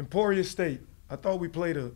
Emporia State, I thought we played a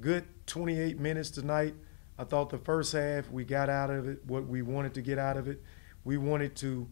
good 28 minutes tonight. I thought the first half we got out of it what we wanted to get out of it. We wanted to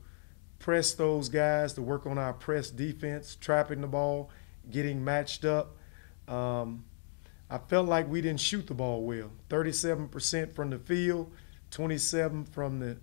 press those guys to work on our press defense, trapping the ball, getting matched up. Um, I felt like we didn't shoot the ball well. 37% from the field, 27 from the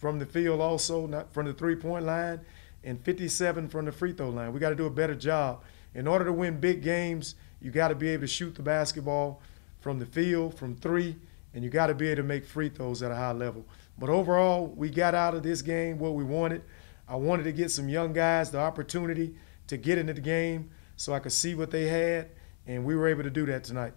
from the field also, not from the three-point line, and 57 from the free throw line. We got to do a better job. In order to win big games, you got to be able to shoot the basketball from the field, from three, and you got to be able to make free throws at a high level. But overall, we got out of this game what we wanted. I wanted to get some young guys the opportunity to get into the game so I could see what they had, and we were able to do that tonight.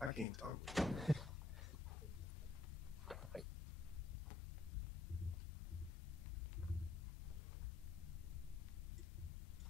I can't talk.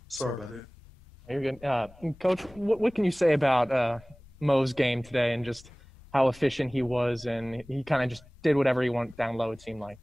Sorry about that. You're good. Uh, Coach, what, what, can you say about uh, Mo's game today and just how efficient he was? And he kind of just did whatever he wanted down low, it seemed like.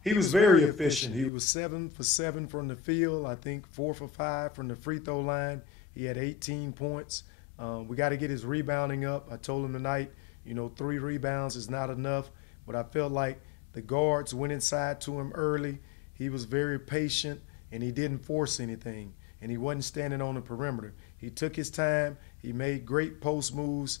He was very efficient. He was seven for seven from the field. I think four for five from the free throw line. He had 18 points. Um, we got to get his rebounding up. I told him tonight, you know, three rebounds is not enough, but I felt like the guards went inside to him early. He was very patient and he didn't force anything and he wasn't standing on the perimeter. He took his time. He made great post moves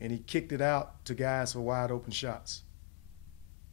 and he kicked it out to guys for wide open shots.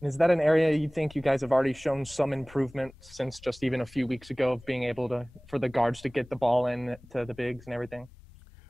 Is that an area you think you guys have already shown some improvement since just even a few weeks ago of being able to for the guards to get the ball in to the bigs and everything?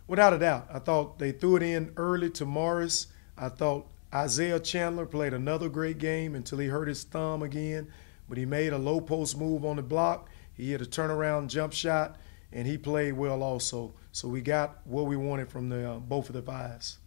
Without a doubt. I thought they threw it in early to Morris. I thought Isaiah Chandler played another great game until he hurt his thumb again, but he made a low post move on the block. He hit a turnaround jump shot, and he played well also. So we got what we wanted from the uh, both of the fives.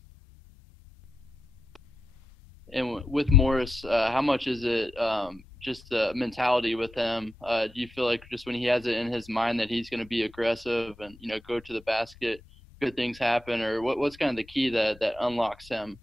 And with Morris, uh, how much is it um, just the mentality with him? Uh, do you feel like just when he has it in his mind that he's going to be aggressive and you know go to the basket, good things happen, or what, what's kind of the key that that unlocks him?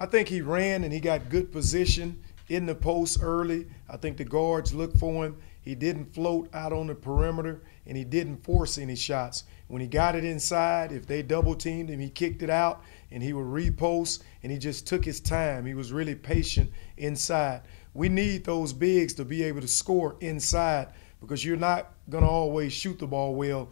I think he ran and he got good position in the post early. I think the guards looked for him. He didn't float out on the perimeter and he didn't force any shots. When he got it inside, if they double teamed him, he kicked it out and he would repost and he just took his time. He was really patient inside. We need those bigs to be able to score inside because you're not going to always shoot the ball well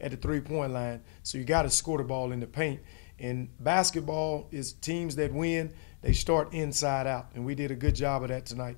at the three point line. So you got to score the ball in the paint. And basketball is teams that win, they start inside out. And we did a good job of that tonight.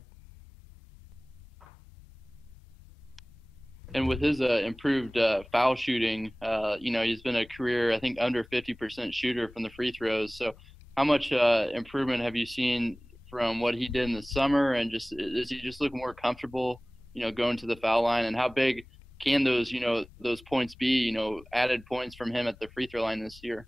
And with his uh, improved uh, foul shooting, uh, you know, he's been a career, I think, under 50% shooter from the free throws. So, how much uh, improvement have you seen from what he did in the summer? And just does he just look more comfortable, you know, going to the foul line? And how big can those, you know, those points be, you know, added points from him at the free throw line this year?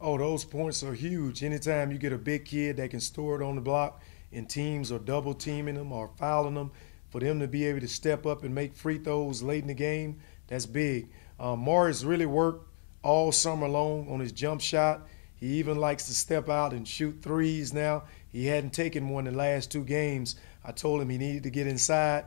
Oh, those points are huge. Anytime you get a big kid that can store it on the block, and teams are double teaming them or fouling them for them to be able to step up and make free throws late in the game, that's big. Um, Morris really worked all summer long on his jump shot. He even likes to step out and shoot threes now. He hadn't taken one in the last two games. I told him he needed to get inside,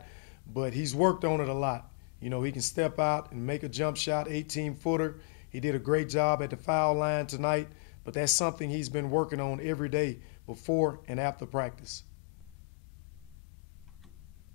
but he's worked on it a lot. You know, he can step out and make a jump shot, 18 footer. He did a great job at the foul line tonight, but that's something he's been working on every day before and after practice.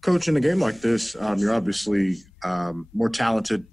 Coach, in a game like this, um, you're obviously um, more talented,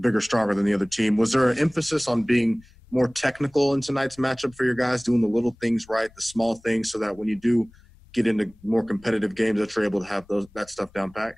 bigger, stronger than the other team. Was there an emphasis on being more technical in tonight's matchup for your guys, doing the little things right, the small things, so that when you do get into more competitive games, that you're able to have those that stuff down pat?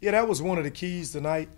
Yeah, that was one of the keys tonight.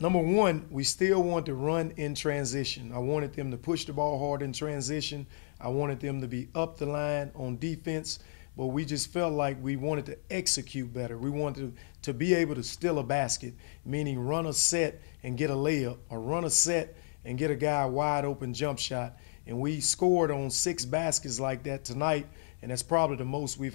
Number one, we still want to run in transition. I wanted them to push the ball hard in transition. I wanted them to be up the line on defense but we just felt like we wanted to execute better. We wanted to, to be able to steal a basket, meaning run a set and get a layup, or run a set and get a guy a wide open jump shot. And we scored on six baskets like that tonight, and that's probably the most we've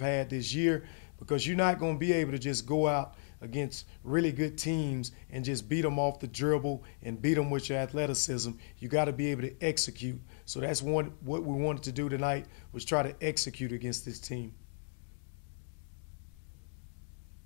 had this year because you're not going to be able to just go out against really good teams and just beat them off the dribble and beat them with your athleticism. You got to be able to execute. So that's one what we wanted to do tonight was try to execute against this team.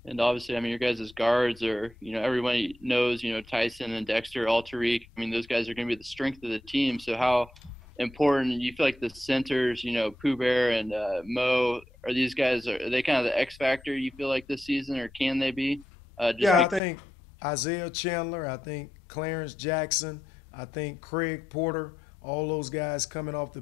And obviously, I mean, your guys' as guards are, you know, everybody knows, you know, Tyson and Dexter, Tariq. I mean, those guys are going to be the strength of the team. So, how important you feel like the centers, you know, Poor Bear and uh, Mo, are these guys, are, they kind of the X factor you feel like this season, or can they be? Uh, yeah, I think Isaiah Chandler, I think Clarence Jackson, I think Craig Porter, all those guys coming off the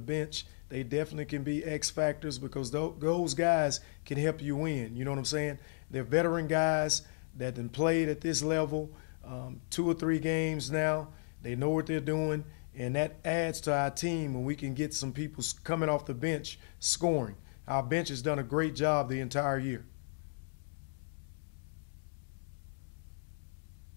bench, they definitely can be X factors because those guys can help you win. You know what I'm saying? They're veteran guys that have played at this level um, two or three games now. They know what they're doing, and that adds to our team when we can get some people coming off the bench scoring. Our bench has done a great job the entire year.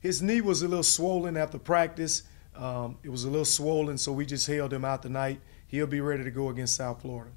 His knee was a little swollen after practice. Um, it was a little swollen, so we just held him out tonight he'll be ready to go against South Florida.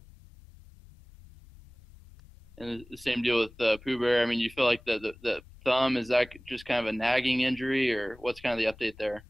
And the same deal with uh, Poor Bear. I mean, you feel like the, the, the thumb is that just kind of a nagging injury, or what's kind of the update there?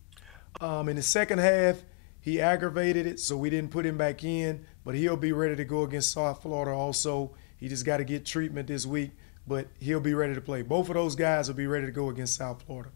Um, in the second half, he aggravated it, so we didn't put him back in. But he'll be ready to go against South Florida. Also, he just got to get treatment this week, but he'll be ready to play. Both of those guys will be ready to go against South Florida.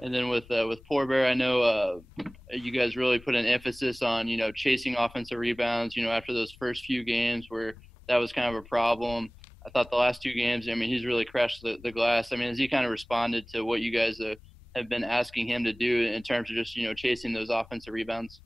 And then with uh, with Poor Bear, I know uh, you guys really put an emphasis on you know chasing offensive rebounds. You know after those first few games where that was kind of a problem. I thought the last two games, I mean, he's really crashed the, the glass. I mean, has he kind of responded to what you guys uh, have been asking him to do in terms of just you know chasing those offensive rebounds?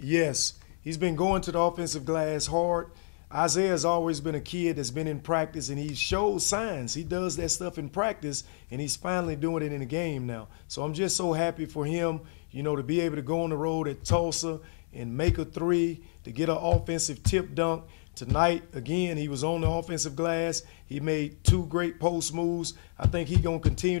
Yes, he's been going to the offensive glass hard. Isaiah has always been a kid that's been in practice and he shows signs. He does that stuff in practice and he's finally doing it in the game now. So I'm just so happy for him, you know, to be able to go on the road at Tulsa and make a three, to get an offensive tip dunk. Tonight, again, he was on the offensive glass. He made two great post moves. I think he's going to continue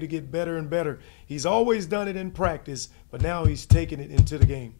to get better and better. He's always done it in practice, but now he's taking it into the game.